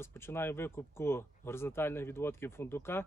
Розпочинаю викупку горизонтальних відводків фундука.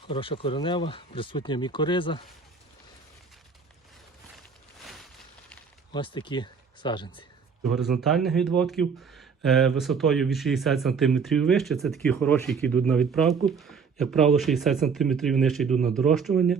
Хороша коренева, присутня мікориза. Ось такі саджанці. Горизонтальних відводків е, висотою від 60 см вище. Це такі хороші, які йдуть на відправку. Як правило, 60 см нижче йдуть на дорощування.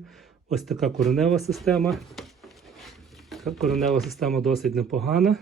Ось така коренева система. Така коренева система досить непогана.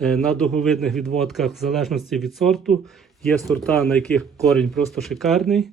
Е, На дуговидних відводках, в залежності від сорту, є сорта, на яких корінь просто шикарний.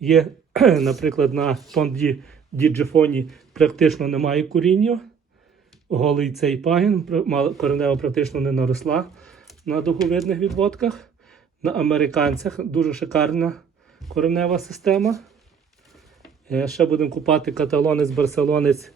Є, наприклад, на тонді діджифоні практично немає коріння. Голий цей пагін, коренева практично не наросла на дуговидних відводках. На американцях дуже шикарна коренева система. Е, Ще будемо купати каталонець, барселонець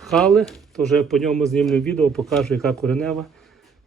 хали, то вже по ньому знімлю відео, покажу, яка коренева.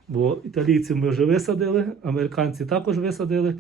Бо італійців ми вже висадили, американці також висадили.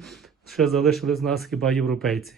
Ще залишили з нас хіба європейці.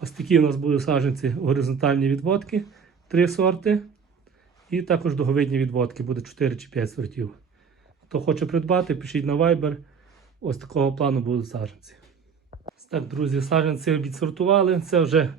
Ось такі у нас будуть саджанці горизонтальні відводки, три сорти. І також договидні відводки, буде 4 чи 5 сортів. Хто хоче придбати, пишіть на Viber. Ось такого плану будуть саджанці. Так, друзі, саджанці відсортували. Це вже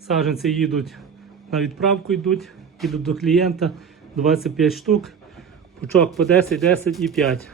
саджанці їдуть на відправку, йдуть, їдуть до клієнта 25 штук. Пучок по 10, 10 і 5.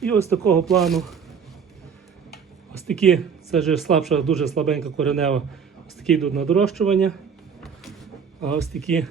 І ось такого плану. Ось такі, це вже слабша, дуже слабенька коренева. Ось такі йдуть на дорощування. А ось такі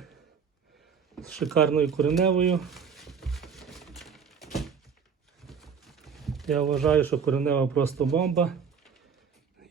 з шикарною кореневою. Я вважаю, що коренева просто бомба.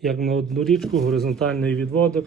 Як на одну річку, горизонтальний відводок.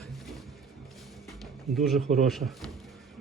Дуже хороша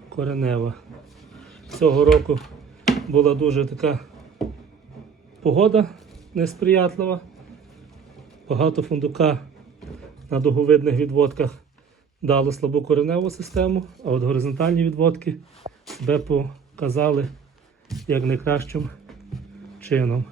коренева. Цього року була дуже така погода несприятлива. Багато фундука на дуговидних відводках дало слабу кореневу систему, а от горизонтальні відводки себе показали як найкращим чином.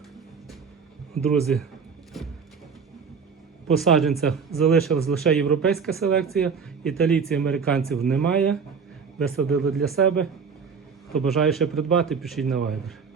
Друзі, по саджанцях залишилась лише європейська селекція, італійців, американців немає. Висадили для себе. Хто бажає ще придбати, пишіть на Viber.